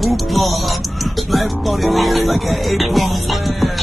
RuPaul. Black body niggas like an April.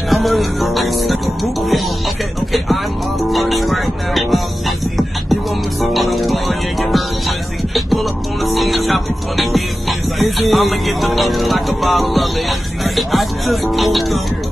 I'm a race like a RuPaul. Okay, okay, I'm off lunch right now. I'm busy. You gon' miss it when I'm gone. Yeah, you heard Drizzy. Pull up on the scene, chop it it get busy. I'ma get the bubble like a bottle of Izzy. I just pulled up.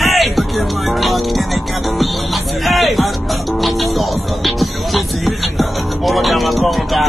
Hey! Look at my clock and they got a little. Hey! I uh,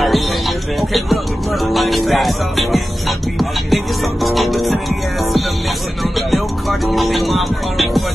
Okay, look, look, like so trippy. Niggas so stupid to the ass and I'm missing on the milk cart and you think mom calling for.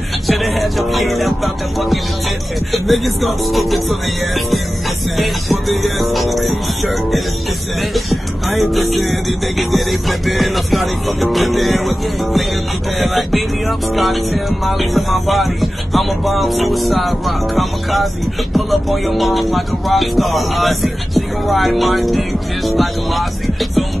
Should've had your kid up that fucking detention. Niggas got stupid so they ass get missing. Put the ass on a t-shirt and it's dissing. I ain't dissing these niggas, yeah, they flipping. I'm Scotty fucking flipping with niggas flipping Like beat me up, Scotty, 10 miles in my body. I'm a bomb, suicide rock, kamikaze. Pull up on your mom like a rock star, Ozzy. She can ride my dick just like a Lassie. Zoom,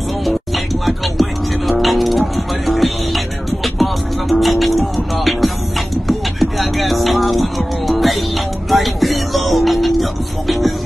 zoom, dick like a witch in a boom, boom. But it ain't get into a boss cause I'm too cool, nah. I'm too cool. Yeah, I got slimes in the room.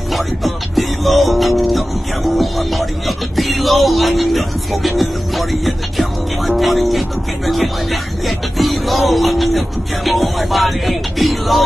Smoking in the. D-Lo. Yup, camera on my body. Yup, D-Lo. Yup, smoking in the party. And the camera on my body. Yup, the bitch on my neck. Yeah, D-Lo. Yup, camera on my body. Ain't D-Lo.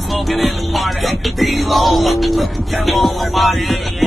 Smoking in the party, Yup, D-Lo. camera on my body, ain't.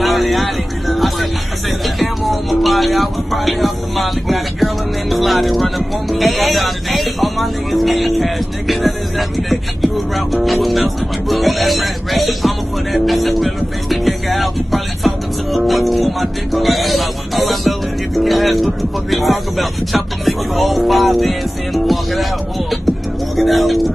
I said, I said, the camera on my body, I was probably off the molly. Got a girl in the lobby, run up on me, hey, down today. All my niggas getting cash, nigga, that is every day. You a route, you a mouse, you on that rat race. Put that bitch in her face to kick out. Probably talking to a boy from my dick on like about. All I know is get the cash, what the fuck they talk about? Chopper make you all five and walk it out. Oh.